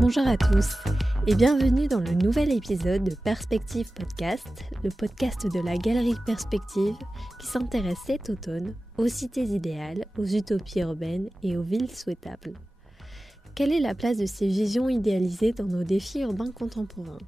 Bonjour à tous et bienvenue dans le nouvel épisode de Perspective Podcast, le podcast de la Galerie Perspective qui s'intéresse cet automne aux cités idéales, aux utopies urbaines et aux villes souhaitables. Quelle est la place de ces visions idéalisées dans nos défis urbains contemporains?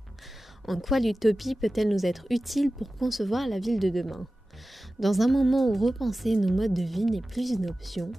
En quoi l'utopie peut-elle nous être utile pour concevoir la ville de demain? Dans un moment où repenser nos modes de vie n'est plus une option,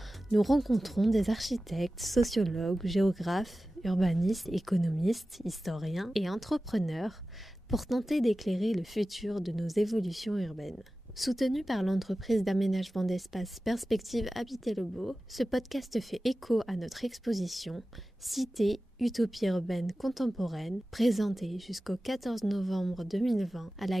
nous rencontrons des architectes, sociologues, géographes, urbanistes, économistes, historiens et entrepreneurs pour tenter d'éclairer le futur de nos évolutions urbaines. Soutenu par l'entreprise d'aménagement d'espace Perspective Habiter le Beau, ce podcast fait écho à notre exposition Cité, Utopie urbaine contemporaine, présentée jusqu'au 14 novembre 2020 à la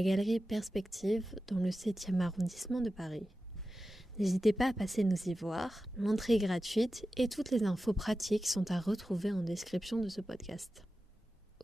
galerie Perspective dans le 7e arrondissement de Paris. N'hésitez pas à passer nous y voir. L'entrée est gratuite et toutes les infos pratiques sont à retrouver en description de ce podcast.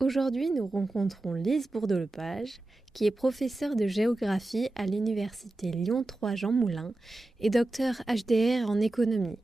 Aujourd'hui, nous rencontrons Lise Bourdeau-Lepage, qui est professeure de géographie à l'université Lyon 3 Jean Moulin et docteur HDR en économie.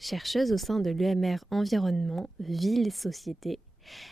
Chercheuse au sein de l'UMR Environnement, Ville et Société,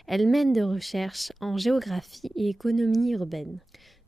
elle mène des recherches en géographie et économie urbaine.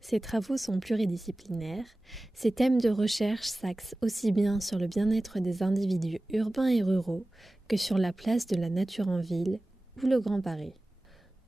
Ses travaux sont pluridisciplinaires. Ses thèmes de recherche s'axent aussi bien sur le bien-être des individus urbains et ruraux que sur la place de la nature en ville ou le Grand Paris.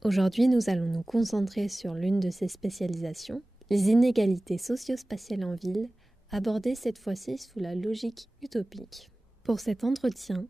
Aujourd'hui, nous allons nous concentrer sur l'une de ses spécialisations, les inégalités socio-spatiales en ville, abordées cette fois-ci sous la logique utopique. Pour cet entretien,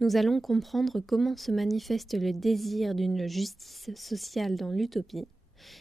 nous allons comprendre comment se manifeste le désir d'une justice sociale dans l'utopie,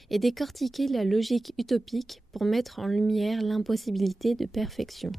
et décortiquer la logique utopique pour mettre en lumière l'impossibilité de perfection.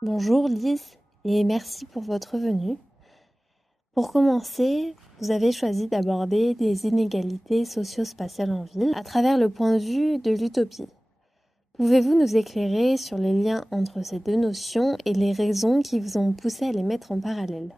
Bonjour Lise et merci pour votre venue. Pour commencer, vous avez choisi d'aborder des inégalités socio-spatiales en ville à travers le point de vue de l'utopie. Pouvez-vous nous éclairer sur les liens entre ces deux notions et les raisons qui vous ont poussé à les mettre en parallèle?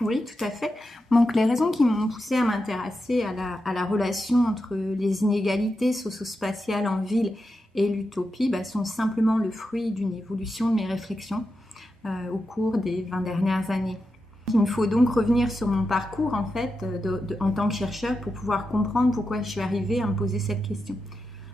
Oui, tout à fait. Donc les raisons qui m'ont poussé à m'intéresser à la, relation entre les inégalités socio-spatiales en ville et l'utopie bah, sont simplement le fruit d'une évolution de mes réflexions euh, au cours des 20 dernières années. Il me faut donc revenir sur mon parcours en fait en tant que chercheur pour pouvoir comprendre pourquoi je suis arrivée à me poser cette question.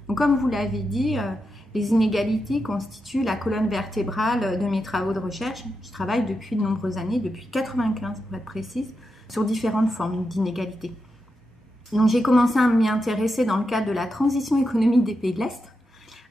Donc comme vous l'avez dit, euh, les inégalités constituent la colonne vertébrale de mes travaux de recherche. Je travaille depuis de nombreuses années, depuis 95 pour être précise, sur différentes formes d'inégalités. Donc j'ai commencé à m'y intéresser dans le cadre de la transition économique des pays de l'Est,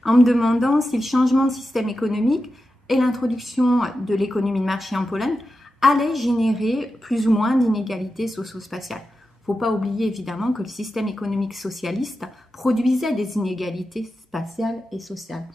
en me demandant si le changement de système économique et l'introduction de l'économie de marché en Pologne allaient générer plus ou moins d'inégalités socio-spatiales faut pas oublier évidemment que le système économique socialiste produisait des inégalités spatiales et sociales.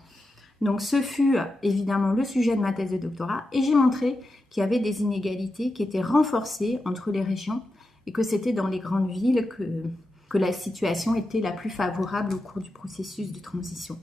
Donc ce fut évidemment le sujet de ma thèse de doctorat et j'ai montré qu'il y avait des inégalités qui étaient renforcées entre les régions et que c'était dans les grandes villes que, que la situation était la plus favorable au cours du processus de transition.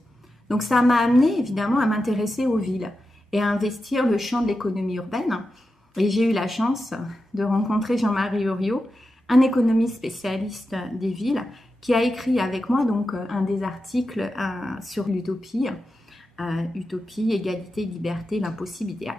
Donc ça m'a amené évidemment à m'intéresser aux villes et à investir le champ de l'économie urbaine. Et j'ai eu la chance de rencontrer Jean-Marie Oriot, un économiste spécialiste des villes qui a écrit avec moi donc euh, un des articles euh, sur l'utopie, euh, utopie, égalité, liberté, l'impossible idéal.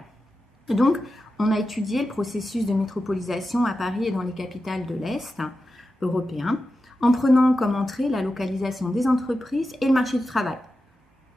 Donc, on a étudié le processus de métropolisation à Paris et dans les capitales de l'Est européen, en prenant comme entrée la localisation des entreprises et le marché du travail.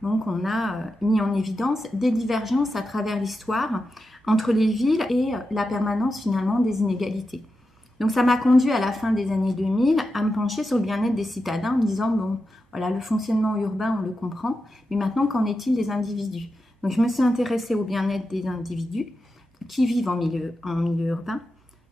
Donc, on a mis en évidence des divergences à travers l'histoire entre les villes et la permanence finalement des inégalités. Donc ça m'a conduit à la fin des années 2000 à me pencher sur le bien-être des citadins en me disant, bon, voilà, le fonctionnement urbain, on le comprend, mais maintenant, qu'en est-il des individus? Donc je me suis intéressée au bien-être des individus qui vivent en milieu, urbain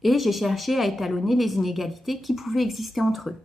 et j'ai cherché à étalonner les inégalités qui pouvaient exister entre eux.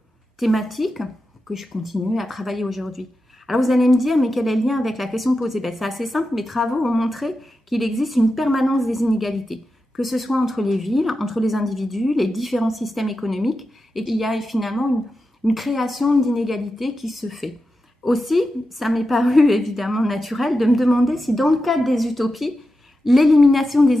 Thématique que je continue à travailler aujourd'hui. Alors vous allez me dire, mais quel est le lien avec la question posée? Ben, C'est assez simple, mes travaux ont montré qu'il existe une permanence des inégalités que ce soit entre les villes, entre les individus, les différents systèmes économiques, et qu'il y a finalement une, création d'inégalités qui se fait. Aussi, ça m'est paru évidemment naturel de me demander si dans le cadre des utopies, l'élimination des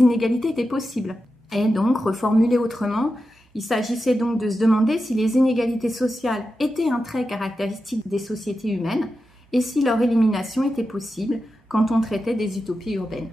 inégalités était possible. Et donc, reformulé autrement, il s'agissait donc de se demander si les inégalités sociales étaient un trait caractéristique des sociétés humaines et si leur élimination était possible quand on traitait des utopies urbaines.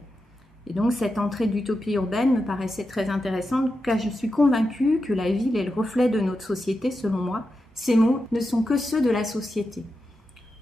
Et donc cette entrée d'utopie urbaine me paraissait très intéressante car je suis convaincue que la ville est le reflet de notre société selon moi. Ces mots ne sont que ceux de la société.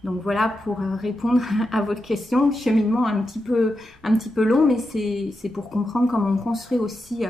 Donc voilà pour euh, répondre à votre question, cheminement un petit peu, un petit peu long, mais c'est pour comprendre comment on construit aussi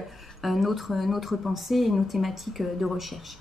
euh, notre, notre pensée et nos thématiques de recherche.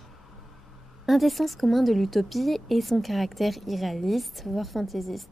Un des sens communs de l'utopie est son caractère irréaliste, voire fantaisiste.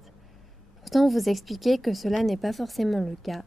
Pourtant, vous expliquez que cela n'est pas forcément le cas,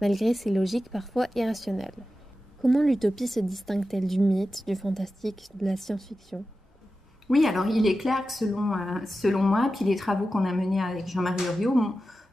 malgré ses logiques parfois irrationnelles. Comment l'utopie se distingue-t-elle du mythe, du fantastique, de la science-fiction? Oui, alors il est clair que selon, euh, selon moi, puis les travaux qu'on a menés avec Jean-Marie Oriot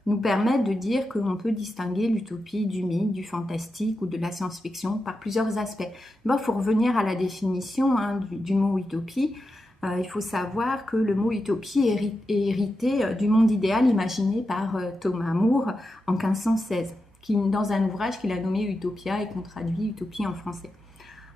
nous permettent de dire qu'on peut distinguer l'utopie du mythe, du fantastique ou de la science-fiction par plusieurs aspects. il faut revenir à la définition hein, du, mot utopie. Euh, il faut savoir que le mot utopie est hérité euh, du monde idéal imaginé par Thomas More en 1516 dans un ouvrage qu'il a nommé Utopia et qu'on traduit Utopie en français.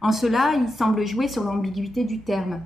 En cela, il semble jouer sur l'ambiguïté du terme.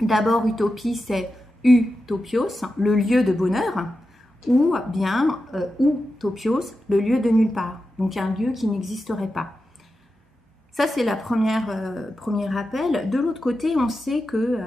D'abord, utopie, c'est utopios, le lieu de bonheur, ou bien euh, utopios, le lieu de nulle part, donc un lieu qui n'existerait pas. Ça, c'est la première euh, premier rappel. De l'autre côté, on sait que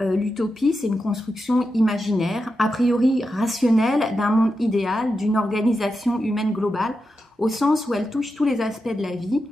euh, l'utopie, c'est une construction imaginaire, a priori rationnelle, d'un monde idéal, d'une organisation humaine globale, au sens où elle touche tous les aspects de la vie,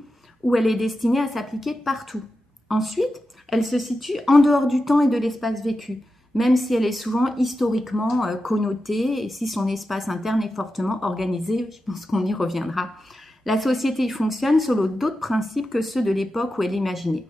où elle est destinée à s'appliquer partout. Ensuite, elle se situe en dehors du temps et de l'espace vécu, même si elle est souvent historiquement euh, connotée et si son espace interne est fortement organisé, je pense qu'on y reviendra. La société y fonctionne selon d'autres principes que ceux de l'époque où elle est imaginée.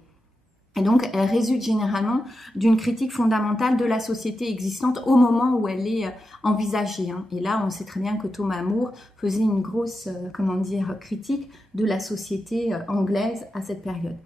Et donc, elle résulte généralement d'une critique fondamentale de la société existante au moment où elle est euh, envisagée. Hein. Et là, on sait très bien que Thomas More faisait une grosse, euh, comment critique de la société euh, anglaise à cette période.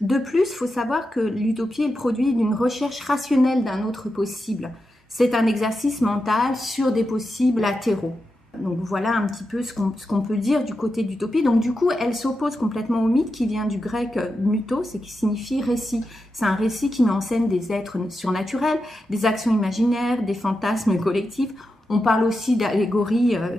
De plus, il faut savoir que l'utopie est le produit d'une recherche rationnelle d'un autre possible. C'est un exercice mental sur des possibles latéraux. Donc voilà un petit peu ce qu'on peut dire du côté d'utopie. Donc du coup, elle s'oppose complètement au mythe qui vient du grec mythos et qui signifie récit. C'est un récit qui met en scène des êtres surnaturels, des actions imaginaires, des fantasmes collectifs. On parle aussi d'allégories euh,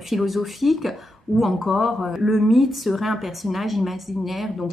philosophiques ou encore euh, le mythe serait un personnage imaginaire dont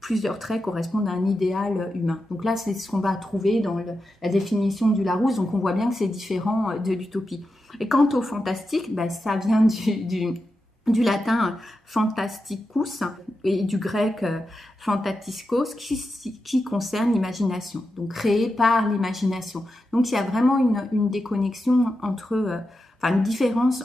plusieurs traits correspondent à un idéal humain. Donc là, c'est ce qu'on va trouver dans la définition du Larousse. Donc on voit bien que c'est différent euh, de l'utopie. Et quant au fantastique, ben, ça vient du, latin fantasticus et du grec euh, fantastiskos qui, concerne l'imagination, donc créé par l'imagination. Donc il y a vraiment une, déconnexion entre, euh, enfin une différence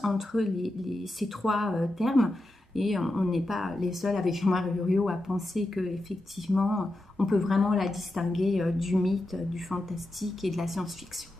entre les, ces trois euh, termes. Et on n'est pas les seuls avec Jean-Marie à penser que effectivement on peut vraiment la distinguer du mythe, du fantastique et de la science-fiction.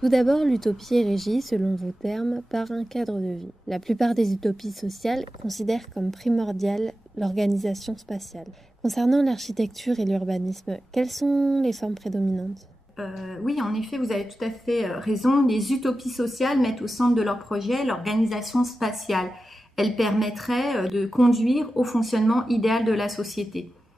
Tout d'abord, l'utopie est régie, selon vos termes, par un cadre de vie. La plupart des utopies sociales considèrent comme primordiale l'organisation spatiale. Concernant l'architecture et l'urbanisme, quelles sont les formes prédominantes? Euh, oui, en effet, vous avez tout à fait euh, raison. Les utopies sociales mettent au centre de leur projet l'organisation spatiale. Elle permettrait euh, de conduire au fonctionnement idéal de la société.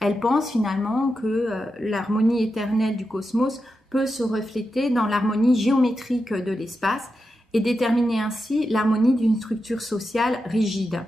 Elles pensent finalement que l'harmonie éternelle du cosmos peut se refléter dans l'harmonie géométrique de l'espace et déterminer ainsi l'harmonie d'une structure sociale rigide.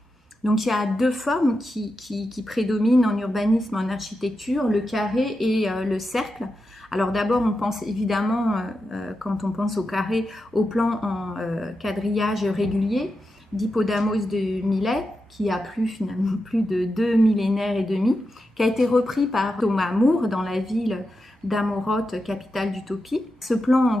Donc il y a deux formes qui, qui, prédominent en urbanisme, en architecture, le carré et euh, le cercle. Alors d'abord, on pense évidemment, euh, euh, quand on pense au carré, au plan en quadrillage régulier d'Hippodamos de Millet, qui a plus finalement plus de deux millénaires et demi, qui a été repris par Thomas Moore dans la ville d'Amoroth, capitale d'Utopie. Ce plan en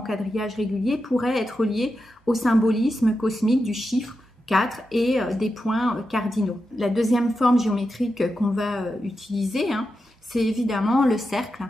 quadrillage régulier pourrait être lié au symbolisme cosmique du chiffre 4 et euh, des points cardinaux. La deuxième forme géométrique qu'on va euh, utiliser, hein, c'est évidemment le cercle,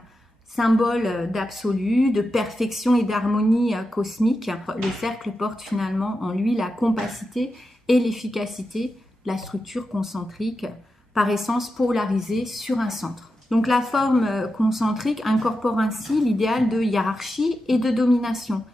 symbole d'absolu, de perfection et d'harmonie euh, cosmique. Le cercle porte finalement en lui la compacité et l'efficacité, la structure concentrique, par essence polarisée sur un centre. Donc la forme euh, concentrique incorpore ainsi l'idéal de hiérarchie et de domination.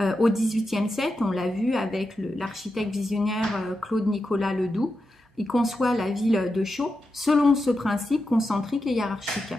Euh, au XVIIIe siècle, on l'a vu avec l'architecte visionnaire euh, Claude Nicolas Ledoux, il conçoit la ville de Chaux selon ce principe concentrique et hiérarchique.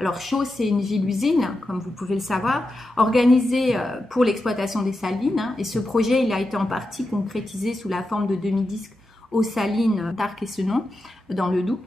Alors Chaux, c'est une ville-usine, comme vous pouvez le savoir, organisée euh, pour l'exploitation des salines. Hein, et ce projet, il a été en partie concrétisé sous la forme de demi-disques aux salines d'Arc et Senon, dans le Doubs.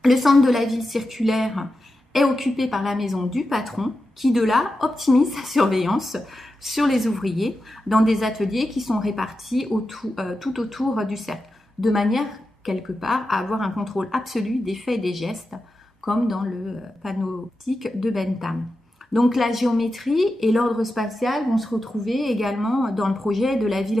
Le centre de la ville circulaire est occupé par la maison du patron, qui de là optimise sa surveillance sur les ouvriers dans des ateliers qui sont répartis euh, tout autour du cercle, de manière quelque part à avoir un contrôle absolu des faits et des gestes, comme dans le panneau optique de Bentham. Donc la géométrie et l'ordre spatial vont se retrouver également dans le projet de la ville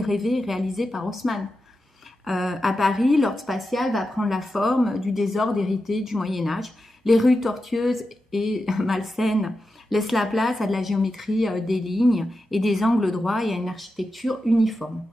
rêvée réalisé par Haussmann. Euh, à Paris, l'ordre spatial va prendre la forme du désordre hérité du Moyen Âge. Les rues tortueuses et malsaines laissent la place à de la géométrie euh, des lignes et des angles droits et à une architecture uniforme.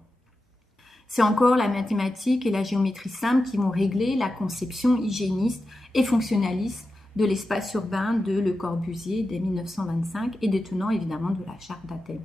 C'est encore la mathématique et la géométrie simple qui vont régler la conception hygiéniste et fonctionnaliste de l'espace urbain de Le Corbusier dès 1925 et détenant évidemment de la charte d'Athènes.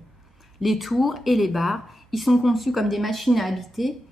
Les tours et les bars, ils sont conçus comme des machines à habiter.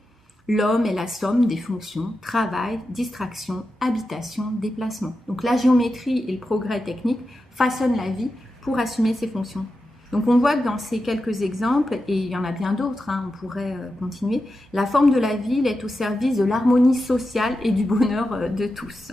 L'homme est la somme des fonctions travail, distraction, habitation, déplacement. Donc la géométrie et le progrès technique façonnent la vie pour assumer ces fonctions. Donc on voit que dans ces quelques exemples, et il y en a bien d'autres, hein, on pourrait euh, continuer, la forme de la ville est au service de l'harmonie sociale et du bonheur euh, de tous.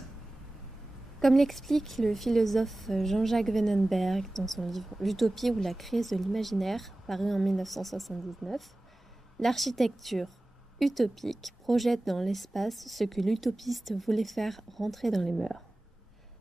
Comme l'explique le philosophe Jean-Jacques Wenenberg dans son livre L'utopie ou la crise de l'imaginaire, paru en 1979, l'architecture utopique projette dans l'espace ce que l'utopiste voulait faire rentrer dans les mœurs.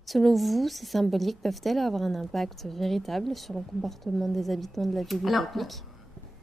Selon vous, ces symboliques peuvent-elles avoir un impact véritable sur le comportement des habitants de la ville utopique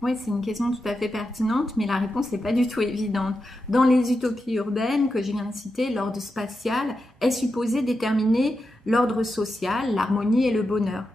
oui, c'est une question tout à fait pertinente, mais la réponse n'est pas du tout évidente. Dans les utopies urbaines que je viens de citer, l'ordre spatial est supposé déterminer l'ordre social, l'harmonie et le bonheur.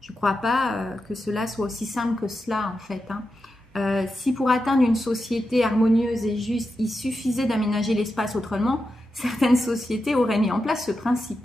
Je ne crois pas euh, que cela soit aussi simple que cela, en fait. Hein. Euh, si pour atteindre une société harmonieuse et juste, il suffisait d'aménager l'espace autrement, certaines sociétés auraient mis en place ce principe.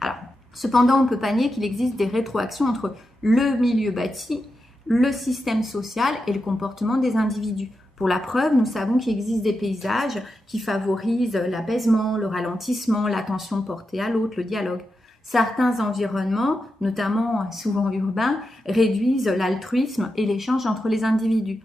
Alors, cependant, on peut pas nier qu'il existe des rétroactions entre le milieu bâti, le système social et le comportement des individus. Pour la preuve, nous savons qu'il existe des paysages qui favorisent l'apaisement, le ralentissement, l'attention portée à l'autre, le dialogue. Certains environnements, notamment souvent urbains, réduisent l'altruisme et l'échange entre les individus.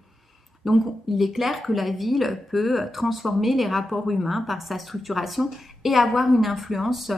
Donc il est clair que la ville peut transformer les rapports humains par sa structuration et avoir une influence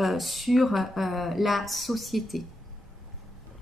euh, sur euh, la société.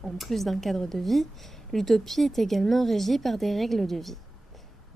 En plus d'un cadre de vie, l'utopie est également régie par des règles de vie.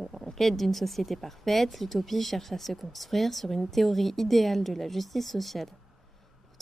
Euh, en quête d'une société parfaite, l'utopie cherche à se construire sur une théorie idéale de la justice sociale.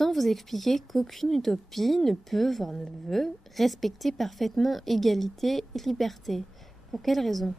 Vous expliquez qu'aucune utopie ne peut, voire ne veut, respecter parfaitement égalité et liberté. Pour quelles raisons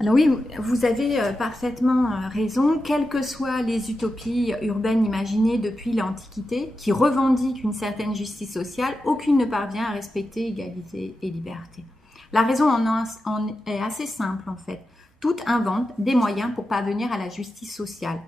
alors oui, vous avez euh, parfaitement euh, raison. Quelles que soient les utopies urbaines imaginées depuis l'Antiquité, qui revendiquent une certaine justice sociale, aucune ne parvient à respecter égalité et liberté. La raison en est assez simple en fait. Toutes inventent des moyens pour parvenir à la justice sociale.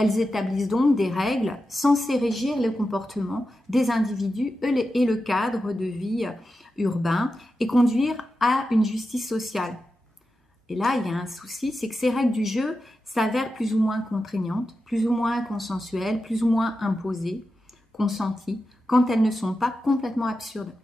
Elles établissent donc des règles censées régir le comportement des individus et le cadre de vie urbain et conduire à une justice sociale. Et là, il y a un souci, c'est que ces règles du jeu s'avèrent plus ou moins contraignantes, plus ou moins consensuelles, plus ou moins imposées, consenties, quand elles ne sont pas complètement absurdes.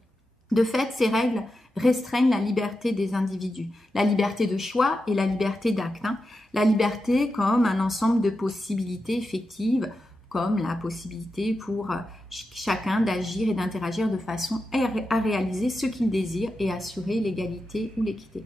De fait, ces règles restreignent la liberté des individus, la liberté de choix et la liberté d'acte. Hein. La liberté comme un ensemble de possibilités effectives, comme la possibilité pour euh, chacun d'agir et d'interagir de façon à réaliser ce qu'il désire et assurer l'égalité ou l'équité.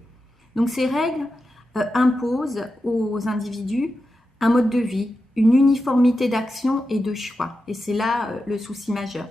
Donc ces règles euh, imposent aux individus un mode de vie, une uniformité d'action et de choix. Et c'est là euh, le souci majeur.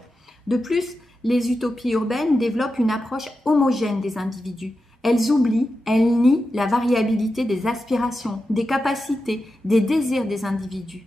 De plus, les utopies urbaines développent une approche homogène des individus. Elles oublient, elles nient la variabilité des aspirations, des capacités, des désirs des individus.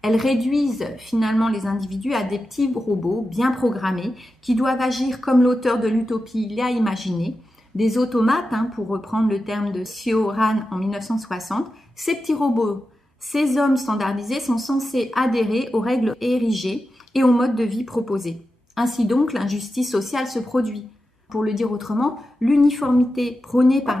Elles réduisent finalement les individus à des petits robots bien programmés qui doivent agir comme l'auteur de l'utopie l'a imaginé, des automates, hein, pour reprendre le terme de Sio Ran en 1960, ces petits robots, ces hommes standardisés sont censés adhérer aux règles érigées et au mode de vie proposé. Ainsi donc, l'injustice sociale se produit. Pour le dire autrement, l'uniformité prônée par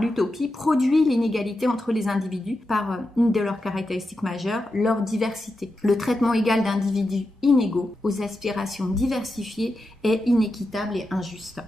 l'utopie produit l'inégalité entre les individus par euh, une de leurs caractéristiques majeures, leur diversité. Le traitement égal d'individus inégaux aux aspirations diversifiées est inéquitable et injuste.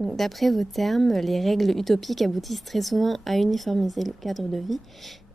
D'après vos termes, les règles utopiques aboutissent très souvent à uniformiser le cadre de vie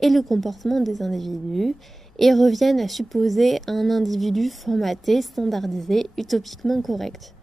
et le comportement des individus et reviennent à supposer un individu formaté, standardisé, utopiquement correct.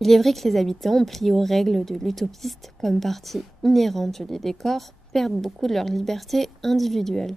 Il est vrai que les habitants, pliés aux règles de l'utopiste comme partie inhérente du décor, perdent beaucoup de leur liberté individuelle.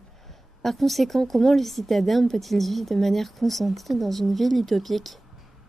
Par conséquent, comment le citadin peut-il vivre de manière consentie dans une ville utopique?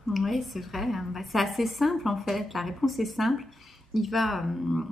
Oui, c'est vrai. Bah, c'est assez simple en fait. La réponse est simple. Il va euh,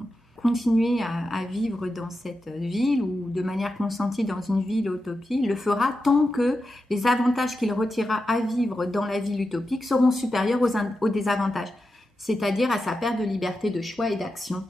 continuer à, vivre dans cette ville ou de manière consentie dans une ville utopie, le fera tant que les avantages qu'il retirera à vivre dans la ville utopique seront supérieurs aux, désavantages, c'est-à-dire à sa perte de liberté de choix et d'action.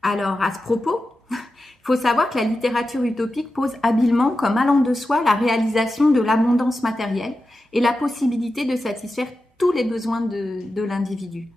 Alors, à ce propos, il faut savoir que la littérature utopique pose habilement comme allant de soi la réalisation de l'abondance matérielle et la possibilité de satisfaire tous les besoins de l'individu.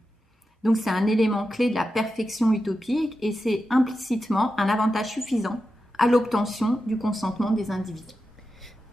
Donc c'est un élément clé de la perfection utopique et c'est implicitement un avantage suffisant à l'obtention du consentement des individus.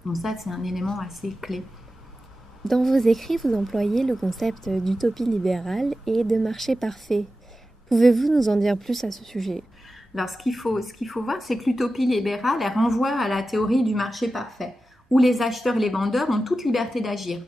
Donc ça, c'est un élément assez clé. Dans vos écrits, vous employez le concept d'utopie libérale et de marché parfait. Pouvez-vous nous en dire plus à ce sujet? Alors ce qu'il faut, ce qu'il faut voir, c'est que l'utopie libérale, elle renvoie à la théorie du marché parfait, où les acheteurs et les vendeurs ont toute liberté d'agir.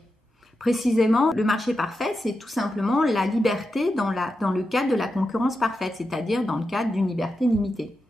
Précisément, le marché parfait, c'est tout simplement la liberté dans, le cadre de la concurrence parfaite, c'est-à-dire dans le cadre d'une liberté limitée.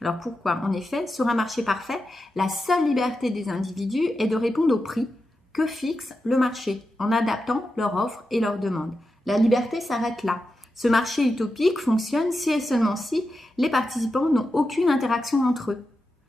Alors pourquoi? En effet, sur un marché parfait, la seule liberté des individus est de répondre au prix que fixe le marché en adaptant leur offre et leur demande. La liberté s'arrête là. Ce marché utopique fonctionne si et seulement si les participants n'ont aucune interaction entre eux.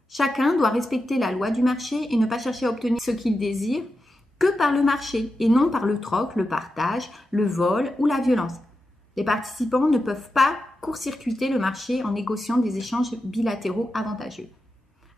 Chacun doit respecter la loi du marché et ne pas chercher à obtenir ce qu'il désire que par le marché et non par le troc, le partage, le vol ou la violence. Les participants ne peuvent pas court-circuiter le marché en négociant des échanges bilatéraux avantageux.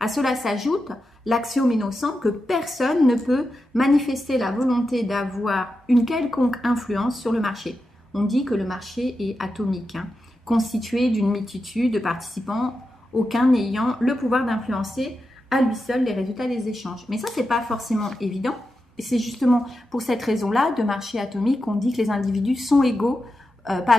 À cela s'ajoute l'axiome innocent que personne ne peut manifester la volonté d'avoir une quelconque influence sur le marché. On dit que le marché est atomique, hein, constitué d'une multitude de participants, aucun n'ayant le pouvoir d'influencer à lui seul les résultats des échanges. Mais ça, n'est pas forcément évident et c'est justement pour cette raison-là, de marché atomique, qu'on dit que les individus sont égaux euh, par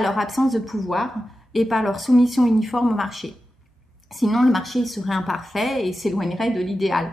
leur absence de pouvoir et par leur soumission uniforme au marché. Sinon, le marché serait imparfait et s'éloignerait de l'idéal.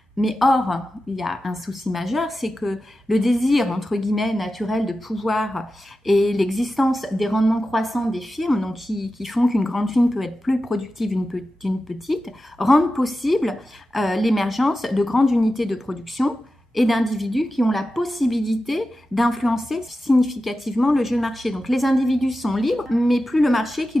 Mais or, il y a un souci majeur, c'est que le désir, entre guillemets, naturel de pouvoir et l'existence des rendements croissants des firmes, donc qui, font qu'une grande firme peut être plus productive d'une petite, rendent possible euh, l'émergence de grandes unités de production et d'individus qui ont la possibilité d'influencer significativement le jeu de marché. Donc les individus sont libres, mais plus le marché qui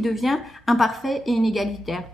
devient imparfait et inégalitaire.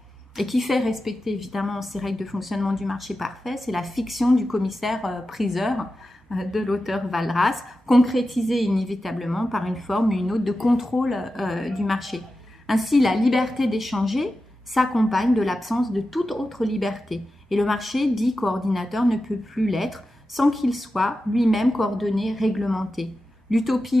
Et qui fait respecter évidemment ces règles de fonctionnement du marché parfait, c'est la fiction du commissaire euh, priseur euh, de l'auteur Valras, concrétisée inévitablement par une forme ou une autre de contrôle euh, du marché. Ainsi, la liberté d'échanger s'accompagne de l'absence de toute autre liberté. Et le marché, dit coordinateur, ne peut plus l'être sans qu'il soit lui-même coordonné, réglementé. L'utopie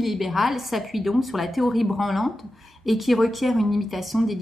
libérale s'appuie donc sur la théorie branlante et qui requiert une limitation des,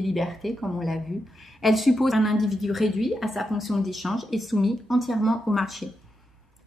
libertés, comme on l'a vu. Elle suppose un individu réduit à sa fonction d'échange et soumis entièrement au marché.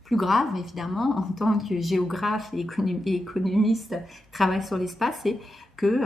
Plus grave, évidemment, en tant que géographe et économiste travaille sur l'espace, c'est que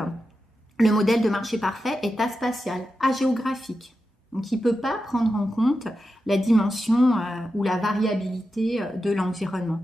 le modèle de marché parfait est aspatial, agéographique. Donc il ne peut pas prendre en compte la dimension euh, ou la variabilité euh, de l'environnement.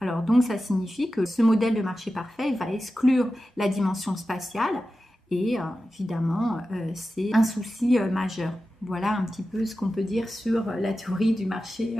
Alors donc ça signifie que ce modèle de marché parfait va exclure la dimension spatiale et euh, évidemment c'est un souci majeur. Voilà un petit peu ce qu'on peut dire sur la théorie du marché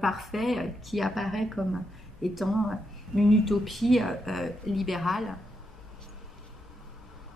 parfait qui apparaît comme étant une utopie libérale.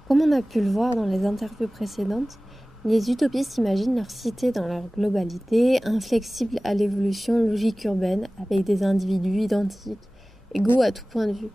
Comme on a pu le voir dans les interviews précédentes, les utopistes imaginent leur cité dans leur globalité, inflexible à l'évolution logique urbaine, avec des individus identiques, égaux à tout point de vue.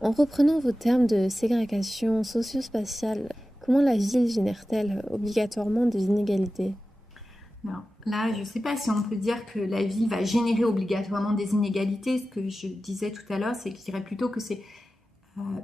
En reprenant vos termes de ségrégation socio-spatiale, comment la ville génère-t-elle obligatoirement des inégalités? Là, je ne sais pas si on peut dire que la ville va générer obligatoirement des inégalités. Ce que je disais tout à l'heure, c'est je dirais plutôt que c'est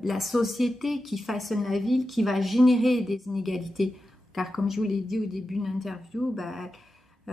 la société qui façonne la ville, qui va générer des inégalités. Car comme je vous l'ai dit au début de l'interview, bah,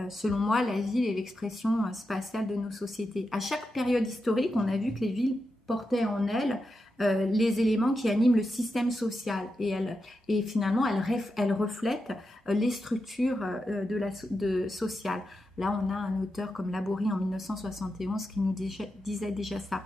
selon moi, la ville est l'expression spatiale de nos sociétés. À chaque période historique, on a vu que les villes portaient en elles euh, les éléments qui animent le système social et, elle, et finalement elle, elle reflète euh, les structures euh, de la de sociale. Là, on a un auteur comme Laborie en 1971 qui nous disait déjà ça.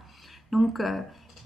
Donc,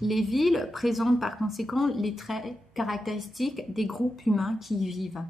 les villes présentent par conséquent les traits caractéristiques des groupes humains qui y vivent.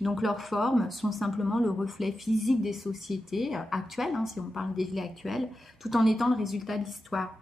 Donc leurs formes sont simplement le reflet physique des sociétés actuelles, hein, si on parle des villes actuelles, tout en étant le résultat de l'histoire.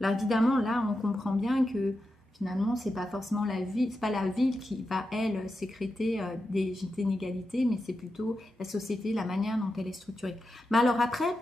Alors évidemment, là, on comprend bien que finalement, c'est pas forcément la ville, c'est pas la ville qui va elle sécréter euh, des inégalités, mais c'est plutôt la société, la manière dont elle est structurée. Mais alors après,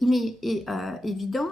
il est, euh, évident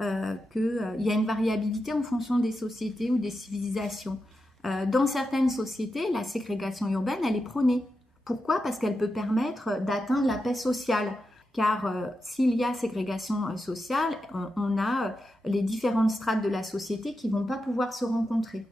euh, qu'il y a une variabilité en fonction des sociétés ou des civilisations. Dans certaines sociétés, la ségrégation urbaine, elle est prônée. Pourquoi? Parce qu'elle peut permettre d'atteindre la paix sociale car euh, s'il y a ségrégation euh, sociale, on, a euh, les différentes strates de la société qui vont pas pouvoir se rencontrer.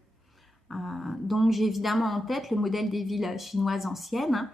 donc j'ai évidemment en tête le modèle des villes chinoises anciennes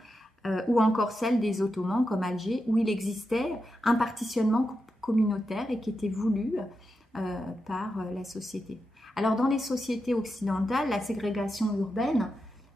hein, ou encore celle des Ottomans comme Alger où il existait un partitionnement communautaire et qui était voulu par la société. Alors dans les sociétés occidentales, la ségrégation urbaine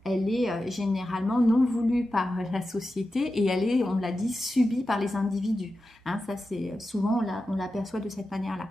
elle est euh, généralement non voulue par la société et elle est, on l'a dit, subie par les individus. Hein, ça, c'est souvent on l'aperçoit de cette manière-là.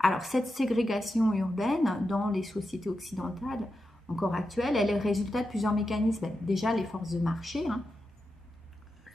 Alors cette ségrégation urbaine dans les sociétés occidentales encore actuelles, elle est le résultat de plusieurs mécanismes. Déjà les forces de marché. Hein.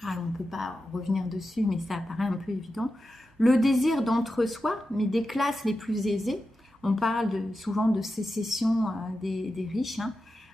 on ne peut pas revenir dessus, mais ça paraît un peu évident. Le désir d'entre-soi, mais des classes les plus aisées. On parle de, souvent de sécession euh, des, riches. Hein.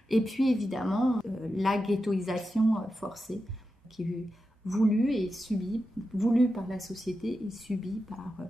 Et puis évidemment, euh, la ghettoisation euh, forcée qui est voulue et subie, voulue par la société et subie par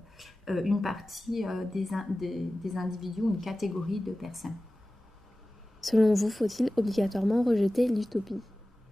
une partie des, des, individus, une catégorie de personnes. Selon vous, faut-il obligatoirement rejeter l'utopie?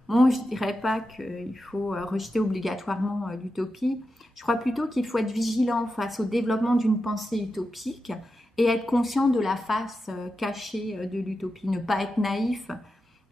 Moi, je ne dirais pas qu'il faut rejeter obligatoirement l'utopie. Je crois plutôt qu'il faut être vigilant face au développement d'une pensée utopique et être conscient de la face euh, cachée euh, de l'utopie, ne pas être naïf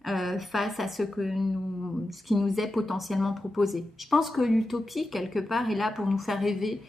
euh, face à ce, que ce qui nous est potentiellement proposé. Je pense que l'utopie, quelque part, est là pour nous faire rêver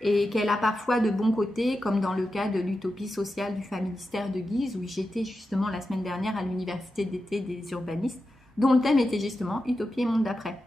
et qu'elle a parfois de bons côtés, comme dans le cas de l'utopie sociale du familistère de Guise, où j'étais justement la semaine dernière à l'université d'été des urbanistes, dont le thème était justement Utopie et monde d'après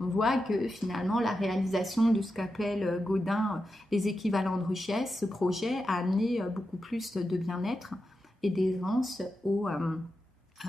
on voit que finalement la réalisation de ce qu'appelle euh, Godin euh, les équivalents de richesse, ce projet a amené euh, beaucoup plus de bien-être et d'aisance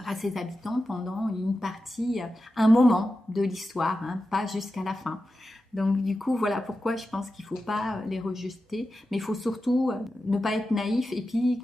à ses habitants pendant une partie, un moment de l'histoire, hein, pas jusqu'à la fin. Donc du coup, voilà pourquoi je pense qu'il ne faut pas les rejeter, mais il faut surtout ne pas être naïf et puis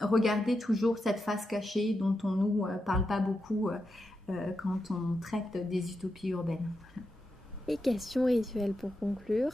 regarder toujours cette face cachée dont on nous parle pas beaucoup quand on traite des utopies urbaines. Et question rituelle pour conclure,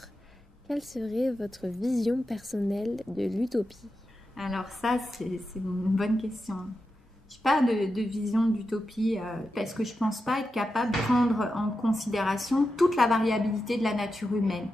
quelle serait votre vision personnelle de l'utopie Alors ça, c'est une bonne question. Je n'ai pas de, vision d'utopie euh, parce que je ne pense pas être capable de prendre en considération toute la variabilité de la nature humaine.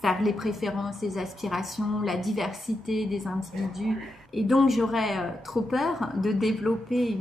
cest les préférences, les aspirations, la diversité des individus, et donc j'aurais euh, trop peur de développer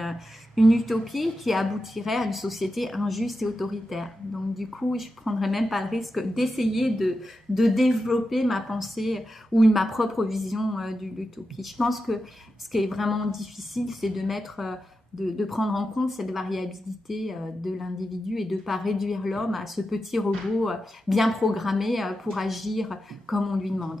une, utopie qui aboutirait à une société injuste et autoritaire. Donc du coup, je prendrais même pas le risque d'essayer de, de développer ma pensée ou ma propre vision euh, de l'utopie. Je pense que ce qui est vraiment difficile, c'est de mettre euh, de, prendre en compte cette variabilité euh, de l'individu et de ne pas réduire l'homme à ce petit robot euh, bien programmé euh, pour agir comme on lui demande.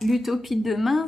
L'utopie de demain,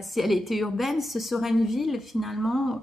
si elle était urbaine, ce serait une ville finalement,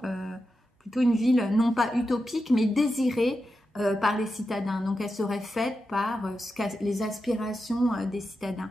plutôt une ville non pas utopique, mais désirée par les citadins. Donc elle serait faite par les aspirations des citadins.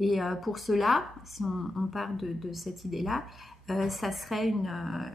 Et pour cela, si on, part de cette idée-là, euh, ça serait une,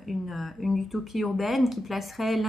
une, utopie urbaine qui placerait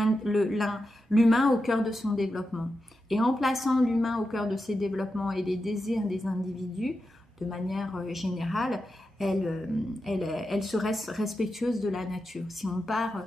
l'humain au cœur de son développement. Et en plaçant l'humain au cœur de ses développements et les désirs des individus, de manière euh, générale, elle, euh, elle, elle serait respectueuse de la nature. Si on part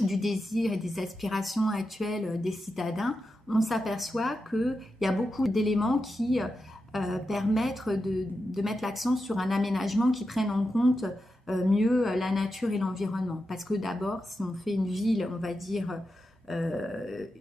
du désir et des aspirations actuelles des citadins, on s'aperçoit qu'il y a beaucoup d'éléments qui euh, permettre de, mettre l'accent sur un aménagement qui prenne en compte mieux la nature et l'environnement. Parce que d'abord, si on fait une ville, on va dire,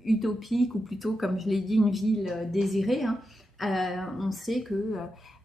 utopique, ou plutôt, comme je l'ai dit, une ville désirée, hein, on sait que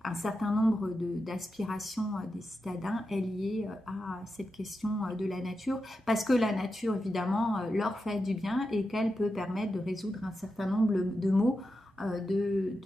un certain nombre d'aspirations euh, des citadins est lié euh, à cette question euh, de la nature, parce que la nature, évidemment, leur fait du bien et qu'elle peut permettre de résoudre un certain nombre de maux, de,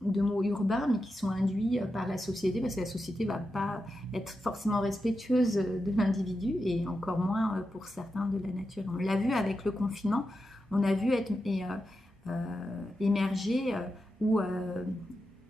de, mots urbains, mais qui sont induits par la société, parce que la société ne va pas être forcément respectueuse de l'individu, et encore moins pour certains de la nature. On l'a vu avec le confinement, on a vu être, émerger ou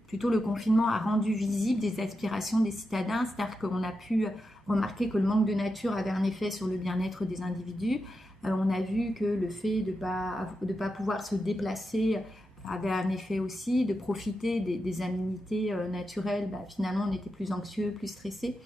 plutôt le confinement a rendu visible des aspirations des citadins, c'est-à-dire qu'on a pu remarquer que le manque de nature avait un effet sur le bien-être des individus. Euh, on a vu que le fait de ne pas, de pas pouvoir se déplacer avait un effet aussi, de profiter des, aménités euh, naturelles, bah, finalement on était plus anxieux, plus stressé.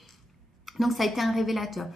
Donc ça a été un révélateur.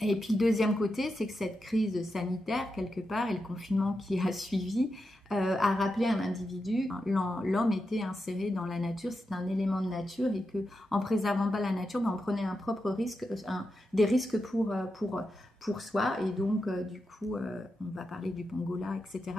Et puis le deuxième côté, c'est que cette crise sanitaire, quelque part, et le confinement qui a suivi, euh, a rappelé un individu. L'homme était inséré dans la nature, c'est un élément de nature, et que en préservant pas la nature, ben, on prenait un propre risque, euh, des risques pour, euh, pour, soi. Et donc, du coup, on va parler du pangola, etc.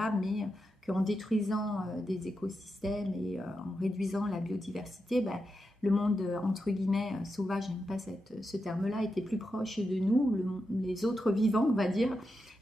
qu'en détruisant des écosystèmes et en réduisant la biodiversité, ben, le monde entre guillemets sauvage, j'aime pas ce terme-là, était plus proche de nous, les autres vivants, on va dire,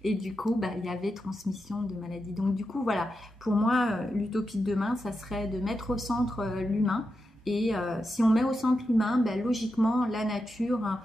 et du coup, bah, il y avait transmission de maladies. Donc du coup, voilà, pour moi, euh, l'utopie de demain, ça serait de mettre au centre euh, l'humain. Et euh, si on met au centre l'humain, bah, logiquement, la nature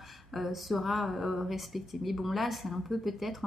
sera respectée. Mais bon, là, c'est un peu peut-être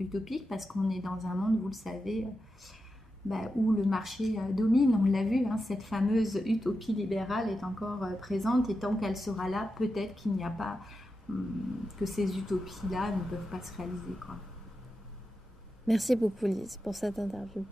utopique parce qu'on est dans un monde, vous le savez, bah, où le marché domine. On l'a vu, hein, cette fameuse utopie libérale est encore présente et tant qu'elle sera là, peut-être qu'il n'y a pas hum, que ces utopies-là ne peuvent pas se réaliser. Quoi. Merci beaucoup Lise pour cette interview.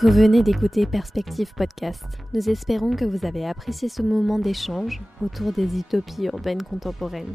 Vous venez d'écouter Perspective Podcast. Nous espérons que vous avez apprécié ce moment d'échange autour des utopies urbaines contemporaines.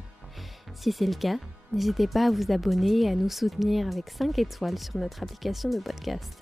Si c'est le cas, n'hésitez pas à vous abonner et à nous soutenir avec 5 étoiles sur notre application de podcast.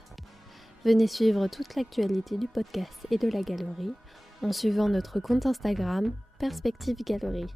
Venez suivre toute l'actualité du podcast et de la galerie en suivant notre compte Instagram Perspective Galerie.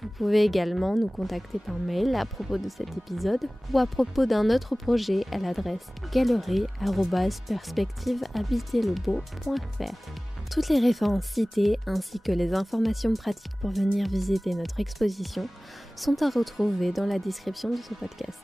Vous pouvez également nous contacter par mail à propos de cet épisode ou à propos d'un autre projet à l'adresse galerie.perspectivehabiterlebeau.fr. Toutes les références citées ainsi que les informations pratiques pour venir visiter notre exposition sont à retrouver dans la description de ce podcast.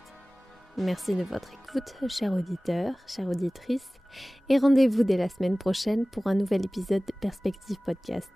Merci de votre écoute, chers auditeurs, chères auditrices, et rendez-vous dès la semaine prochaine pour un nouvel épisode de Perspective Podcast.